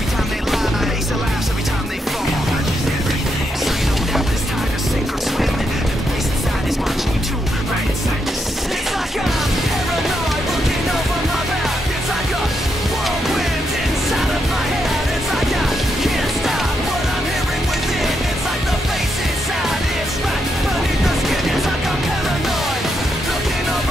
every time they lie. Ace of laughs every time they fall.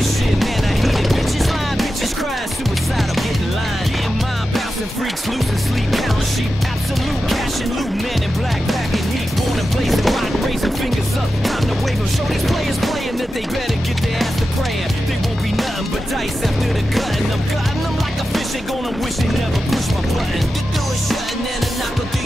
this shit, man, I hate it. Bitches lying, bitches crying, suicidal, getting lying. Getting mine, bouncing freaks, losing sleep, pounding sheep. Absolute cash and loot, men in black, packing heat. Born and blazing, rock, raising fingers up. Time to wave them. Show these players playing that they better get their ass to praying. They won't be nothing but dice after the cutting. I'm gutting them like a fish, they gonna wish they never push my button. The door is shutting and a knock will do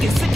but hardly